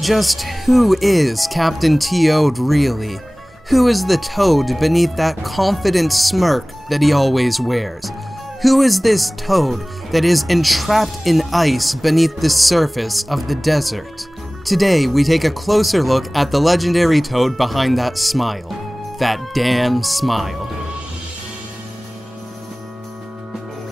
Just who is Captain Toad really? Who is the toad beneath that confident smirk that he always wears? Who is this toad that is entrapped in ice beneath the surface of the desert? Today, we take a closer look at the legendary toad behind that smile. That damn smile.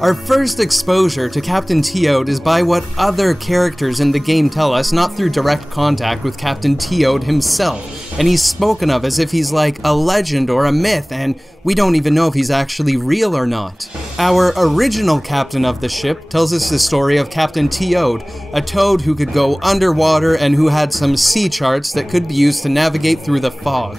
Our first exposure to Captain Toad is by what other characters in the game tell us, not through direct contact with Captain Toad himself. And he's spoken of as if he's like a legend or a myth, and we don't even know if he's actually real or not. Our original captain of the ship tells us the story of Captain Toad, a toad who could go underwater and who had some sea charts that could be used to navigate through the fog.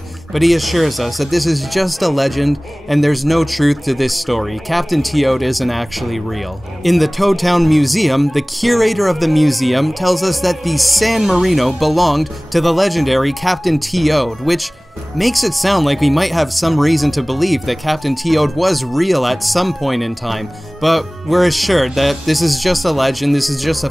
But he assures us that this is just a legend and there's no truth to this story. Captain Toad isn't actually real. In the Toad Town Museum, the curator of the museum tells us that the San Marino belonged to the legendary Captain Toad, which makes it sound like we might have some reason to believe that Captain Toad was real at some point in time, but we're assured that this is just a legend, this is just a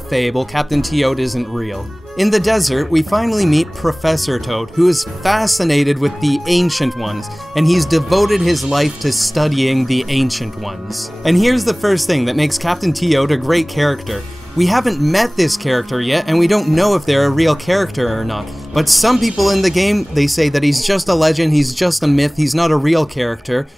fable, Captain Toad isn't real. In the desert, we finally meet Professor Toad, who is fascinated with the Ancient Ones, and he's devoted his life to studying the Ancient Ones. And here's the first thing that makes Captain Toad a great character. We haven't met this character yet, and we don't know if they're a real character or not. But some people in the game, they say that he's just a legend, he's just a myth, he's not a real character.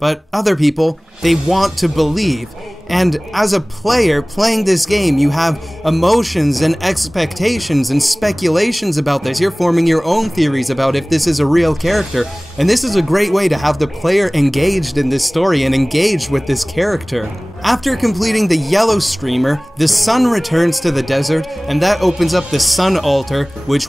But other people, they want to believe. And as a player playing this game, you have emotions and expectations and speculations about this. You're forming your own theories about if this is a real character. And this is a great way to have the player engaged in this story and engaged with this character. After completing the yellow streamer, the sun returns to the desert, and that opens up the sun altar, which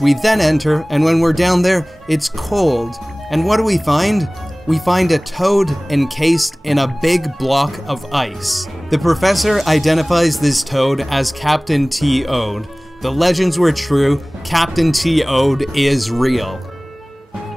we then enter, and when we're down there, it's cold. And what do we find? We find a toad encased in a big block of ice. The professor identifies this toad as Captain Toad. The legends were true, Captain Toad is real.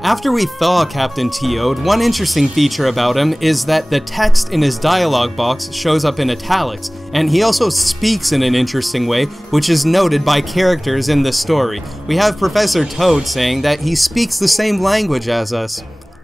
After we thaw Captain Toad, one interesting feature about him is that the text in his dialogue box shows up in italics, and he also speaks in an interesting way, which is noted by characters in the story. We have Professor Toad saying that he speaks the same language as us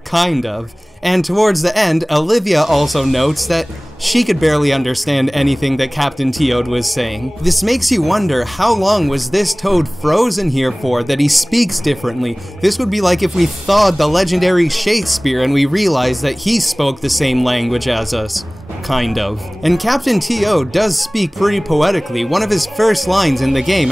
kind of. And towards the end, Olivia also notes that she could barely understand anything that Captain Toad was saying. This makes you wonder how long was this toad frozen here for that he speaks differently? This would be like if we thawed the legendary Shakespeare and we realized that he spoke the same language as us. Kind of. And Captain Toad does speak pretty poetically. One of his first lines in the game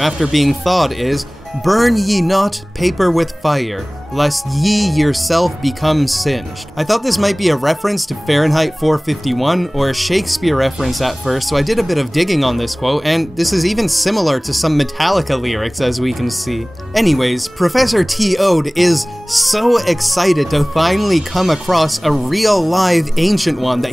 after being thawed is, Burn ye not paper with fire, lest ye yourself become singed. I thought this might be a reference to Fahrenheit 451 or a Shakespeare reference at first, so I did a bit of digging on this quote, and this is even similar to some Metallica lyrics as we can see. Anyways, Professor Toad is so excited to finally come across a real live ancient one that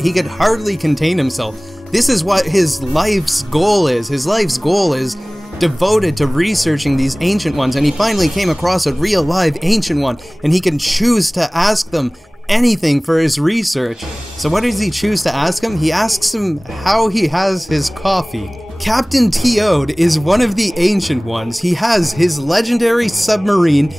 he could hardly contain himself. This is what his life's goal is. His life's goal is devoted to researching these ancient ones, and he finally came across a real live ancient one, and he can choose to ask them anything for his research. So what does he choose to ask him? He asks him how he has his coffee. Captain Toad is one of the ancient ones. He has his legendary submarine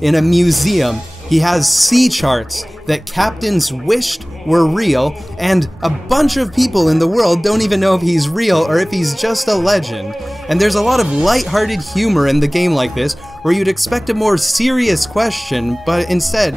in a museum. He has sea charts that captains wished were real, and a bunch of people in the world don't even know if he's real or if he's just a legend. And there's a lot of light-hearted humor in the game like this, where you'd expect a more serious question, but instead,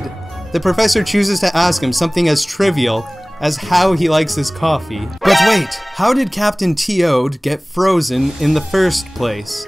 the professor chooses to ask him something as trivial as how he likes his coffee. But wait, how did Captain Toad get frozen in the first place?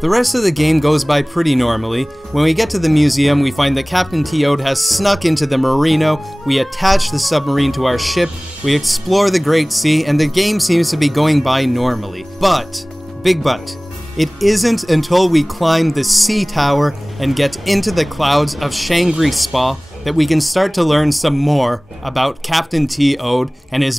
The rest of the game goes by pretty normally. When we get to the museum, we find that Captain Toad has snuck into the Marino, we attach the submarine to our ship, we explore the Great Sea, and the game seems to be going by normally. But, big but, it isn't until we climb the sea tower and get into the clouds of Shangri Spa that we can start to learn some more about Captain Toad and his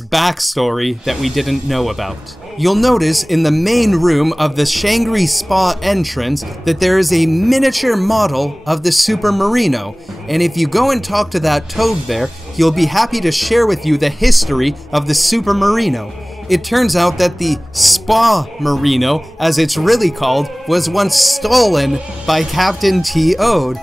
backstory that we didn't know about. You'll notice in the main room of the Shangri Spa entrance that there is a miniature model of the Super Marino, and if you go and talk to that toad there, he'll be happy to share with you the history of the Super Marino. It turns out that the Spa Marino, as it's really called, was once stolen by Captain T. Ode.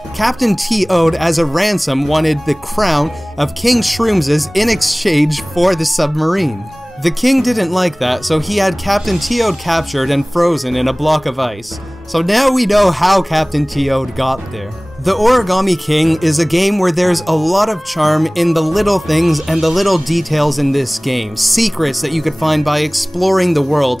Captain T. Ode, as a ransom, wanted the crown of King Shroomses in exchange for the submarine. The king didn't like that, so he had Captain T. Ode captured and frozen in a block of ice. So now we know how Captain T. Ode got there. The Origami King is a game where there's a lot of charm in the little things and the little details in this game, secrets that you could find by exploring the world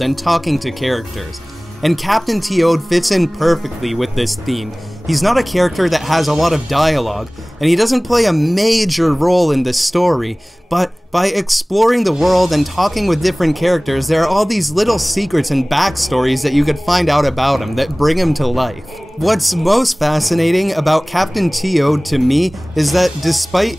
and talking to characters. And Captain T. Ode fits in perfectly with this theme. He's not a character that has a lot of dialogue, and he doesn't play a major role in the story, but by exploring the world and talking with different characters, there are all these little secrets and backstories that you could find out about him that bring him to life. What's most fascinating about Captain T. To me is that despite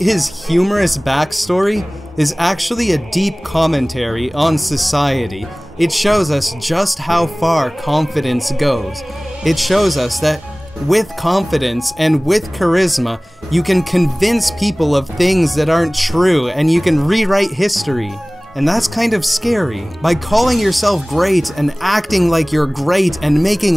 his humorous backstory, is actually a deep commentary on society. It shows us just how far confidence goes. It shows us that with confidence and with charisma, you can convince people of things that aren't true and you can rewrite history. And that's kind of scary. By calling yourself great and acting like you're great and making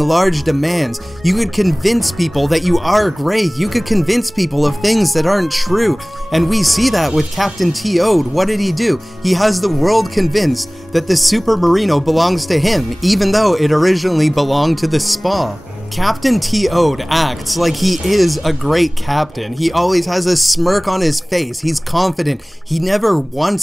large demands, you could convince people that you are great. You could convince people of things that aren't true. And we see that with Captain T. Ode. What did he do? He has the world convinced that the Super Marino belongs to him, even though it originally belonged to the Spa. Captain T. Ode acts like he is a great captain. He always has a smirk on his face. He's confident. He never once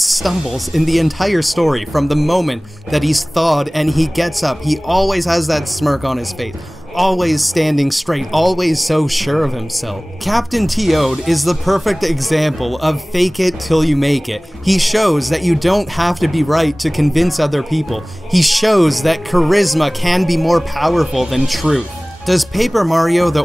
stumbles in the entire story from the moment that he's thawed and he gets up. He always has that smirk on his face always standing straight, always so sure of himself. Captain T. Ode is the perfect example of fake it till you make it. He shows that you don't have to be right to convince other people. He shows that charisma can be more powerful than truth. Does Paper Mario the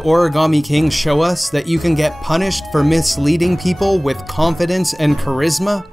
Origami King show us that you can get punished for misleading people with confidence and charisma?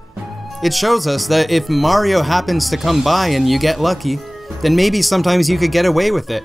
It shows us that if Mario happens to come by and you get lucky, then maybe sometimes you could get away with it.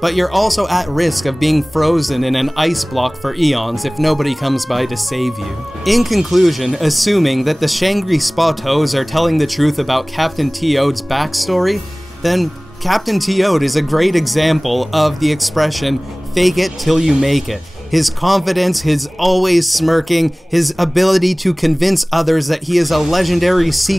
But you're also at risk of being frozen in an ice block for eons if nobody comes by to save you. In conclusion, assuming that the Shangri Spa Toads are telling the truth about Captain T. Ode's backstory, then Captain T. Ode is a great example of the expression, fake it till you make it. His confidence, his always smirking, his ability to convince others that he is a legendary sea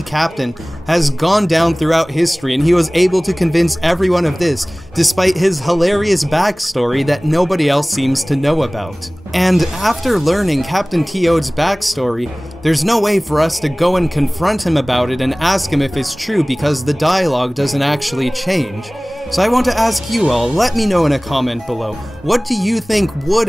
captain has gone down throughout history, and he was able to convince everyone of this, despite his hilarious backstory that nobody else seems to know about. And after learning Captain T. Ode's backstory, there's no way for us to go and confront him about it and ask him if it's true because the dialogue doesn't actually change. So I want to ask you all, let me know in a comment below, what do you think would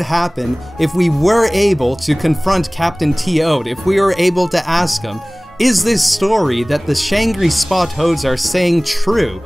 happen if we were able to confront Captain T. Ode, if we were able to ask him, is this story that the Shangri Spa Toads are saying true?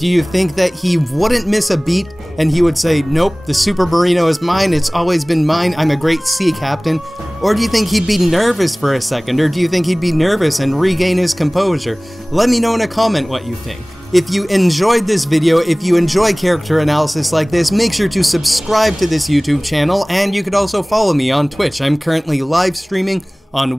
Do you think that he wouldn't miss a beat and he would say, nope, the Super Marino is mine, it's always been mine, I'm a great sea captain? Or do you think he'd be nervous for a second? Or do you think he'd be nervous and regain his composure? Let me know in a comment what you think. If you enjoyed this video, if you enjoy character analysis like this, make sure to subscribe to this YouTube channel, and you could also follow me on Twitch. I'm currently live streaming on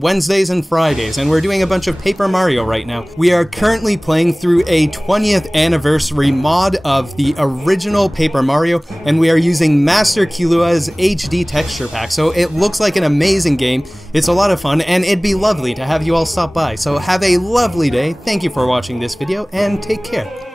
Wednesdays and Fridays, and we're doing a bunch of Paper Mario right now. We are currently playing through a 20th anniversary mod of the original Paper Mario, and we are using Master Kilua's HD texture pack, so it looks like an amazing game. It's a lot of fun, and it'd be lovely to have you all stop by. So have a lovely day, thank you for watching this video, and take care.